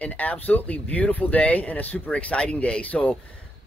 an absolutely beautiful day and a super exciting day. So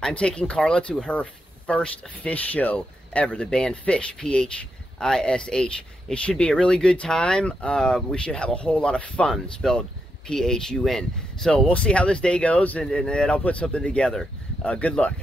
I'm taking Carla to her first Phish show ever, the band Phish, P-H-I-S-H. It should be a really good time. Uh, we should have a whole lot of fun, spelled P-H-U-N. So we'll see how this day goes and, and, and I'll put something together. Uh, good luck.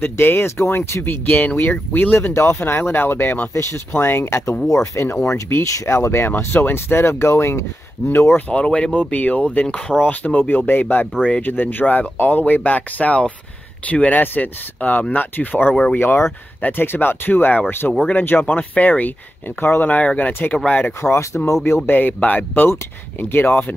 The day is going to begin. We are we live in Dauphin Island, Alabama. Phish is playing at the wharf in Orange Beach, Alabama. So instead of going north all the way to Mobile, then cross the Mobile Bay by bridge, and then drive all the way back south to, in essence, um, not too far where we are, that takes about two hours. So we're going to jump on a ferry, and Carl and I are going to take a ride across the Mobile Bay by boat and get off in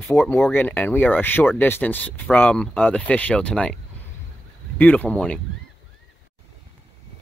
Fort Morgan, and we are a short distance from uh, the Phish show tonight. Beautiful morning.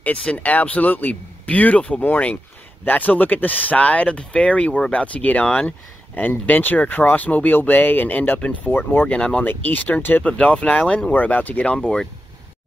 It's an absolutely beautiful morning. That's a look at the side of the ferry we're about to get on and venture across Mobile Bay and end up in Fort Morgan. I'm on the eastern tip of Dauphin Island. We're about to get on board.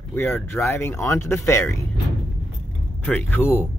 We are driving onto the ferry. Pretty cool.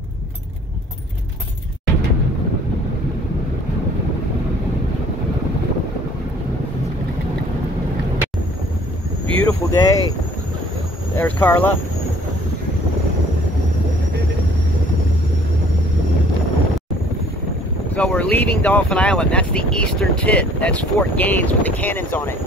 Beautiful day. There's Carla. So we're leaving Dauphin Island. That's the eastern tip. That's Fort Gaines with the cannons on it.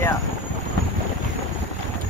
Yeah.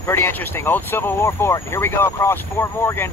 Pretty interesting. Old Civil War fort. Here we go across Fort Morgan.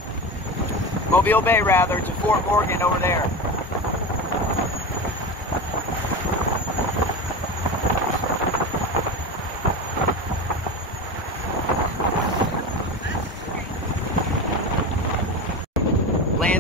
Mobile Bay, rather, to Fort Morgan over there.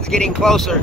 Land's getting closer.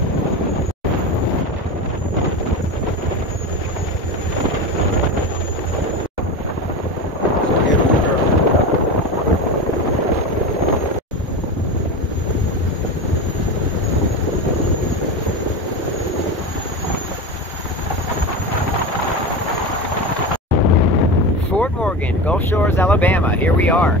Fort Morgan, Gulf Shores, Alabama. Here we are.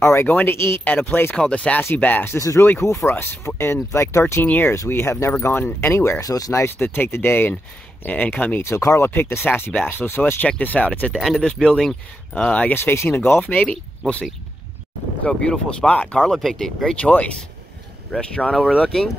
All right, going to eat at a place called the Sassy Bass. This is really cool for us. In like 13 years, we have never gone anywhere, so it's nice to take the day and and come eat. So Carla picked the Sassy Bass. So, so let's check this out. It's at the end of this building, uh, I guess facing the Gulf, maybe? We'll see. So beautiful spot. Carla picked it. Great choice. Restaurant overlooking.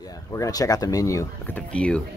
Yeah, we're gonna check out the menu. Look at the view.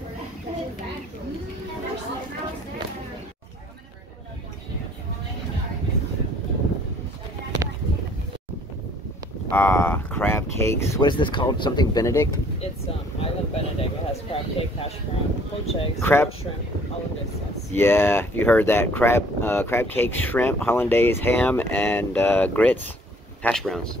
What is this called? Something Benedict? It's um, Island Benedict. It has crab cake, hash brown, poached eggs, Crab- shrimp, hollandaise sauce. Yeah, you heard that. Crab, uh, crab cake, shrimp, hollandaise, ham, and uh, grits, hash browns.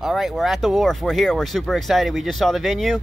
All right, we're at the wharf. We're here. We're super excited. We just saw the venue.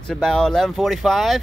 It's about 11:45.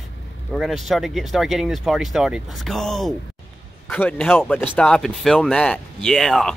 We're gonna start to get start getting this party started. Let's go. Couldn't help but to stop and film that. Yeah.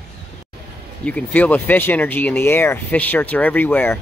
You can feel the Phish energy in the air. Phish shirts are everywhere.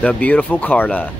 The beautiful Carla.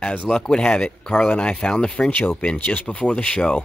As luck would have it, Carla and I found the French Open just before the show.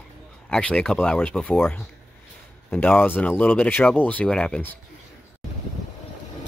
Actually, a couple hours before. Doll's in a little bit of trouble. We'll see what happens.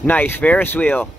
Nice Ferris wheel.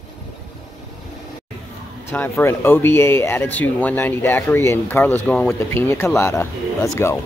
Time for an OBA Attitude 190 daiquiri, and Carla's going with the Pina Colada. Let's go.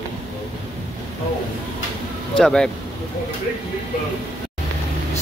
What's up, babe?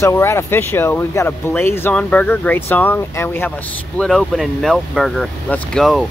So we're at a Phish show. We've got a Blaze On burger, great song, and we have a split open and melt burger. Let's go.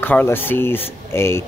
Carla sees a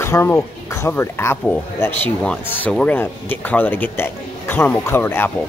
caramel covered apple that she wants. So we're gonna get Carla to get that caramel covered apple.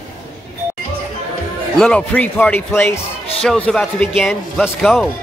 Little pre-party place. Show's about to begin. Let's go.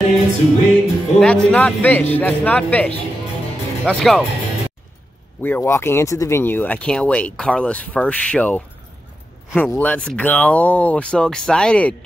That's not Phish. That's not Phish. Let's go. We are walking into the venue. I can't wait. Carla's first show. Let's go. So excited.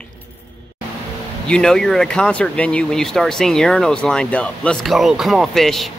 You know you're at a concert venue when you start seeing urinals lined up. Let's go. Come on, Phish.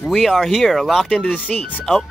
We are here, locked into the seats, up,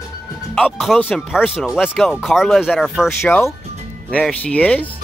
up close and personal. Let's go. Carla is at our first show. There she is.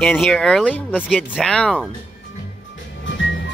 In here early. Let's get down.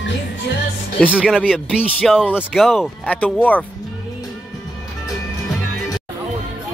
This is gonna be a B show. Let's go. At the wharf.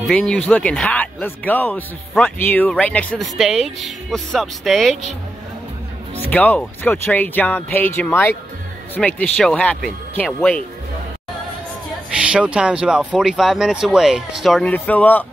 Venue's looking hot. Let's go. This is front view right next to the stage. What's up, stage? Let's go. Let's go, Trey, Jon, Page, and Mike. Let's make this show happen. Can't wait. Showtime's about 45 minutes away. Starting to fill up.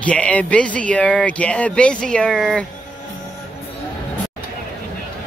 Getting busier, getting busier.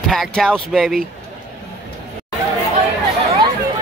Packed house, baby.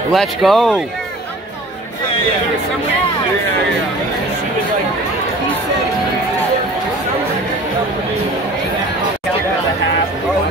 Let's go. Oh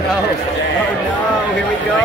no. Oh no. Here we go.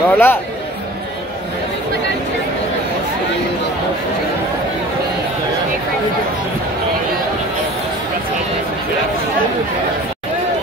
Roll up.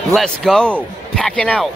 Let's go. Packing out.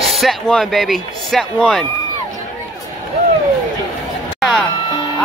Set one, baby. Set one.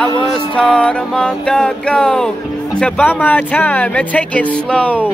I was taught a month ago to buy my time and take it slow.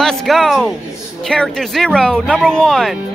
Let's go. Character zero, number one.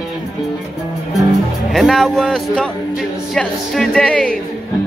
And I was taught yesterday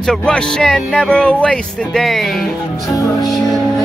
to rush and never waste a day.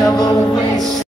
I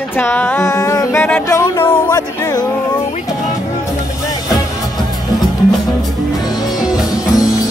in time, and I don't know what to do. We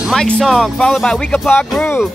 Mike song, followed by Weekapaug Groove.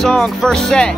Song, first set.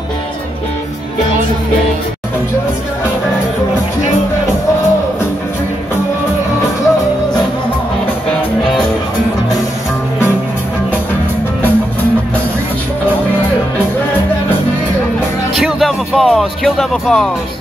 Kill Devil Falls, Kill Devil Falls.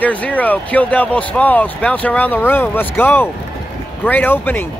Character Zero, Kill Devil's Falls, bouncing around the room. Let's go. Great opening.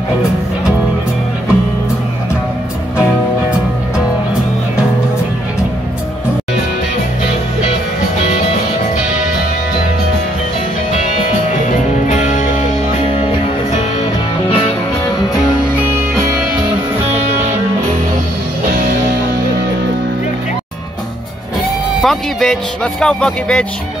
Funky bitch. Let's go, funky bitch.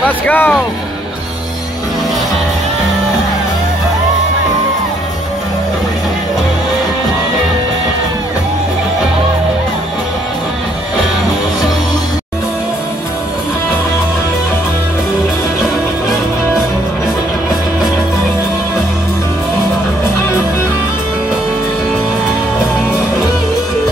Let's go.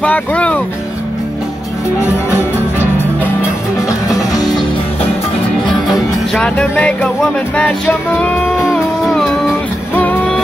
Groove. Trying to make a woman match your moves, moves.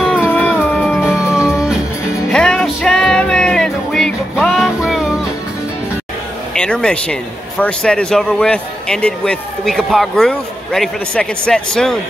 I'm sharing the Weekapaug Groove. Intermission. First set is over with. Ended with the week Weekapaug Groove. Ready for the second set soon.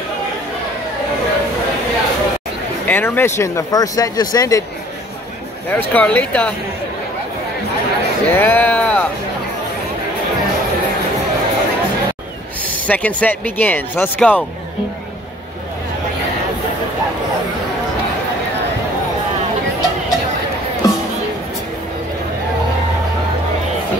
Intermission. The first set just ended. There's Carlita. Yeah. Second set begins. Let's go.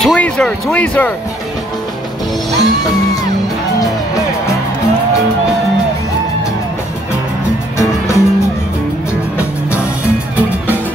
Tweezer, tweezer.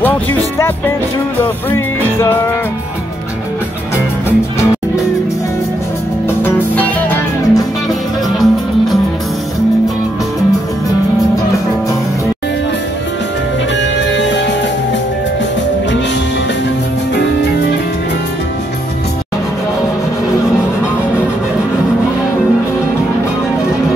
Won't you step into the freezer?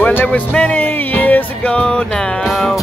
Well, it was many years ago now.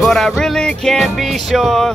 But I really can't be sure.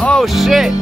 Oh, shit.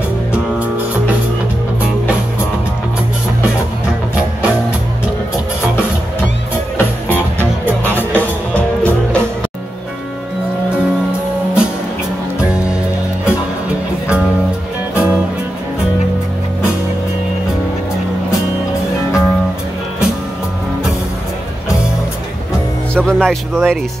Something nice for the ladies.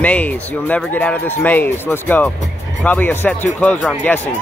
Maze. You'll never get out of this maze. Let's go. Probably a set two closer, I'm guessing.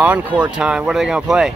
Encore time. What are they going to play?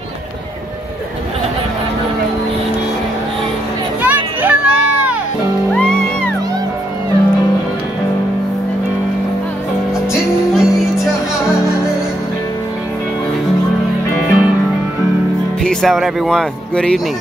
Peace out, everyone. Good evening.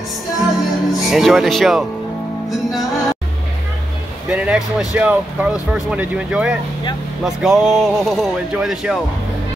Enjoy the show. Been an excellent show. Carlos, first one. Did you enjoy it? Yep. Let's go. Enjoy the show.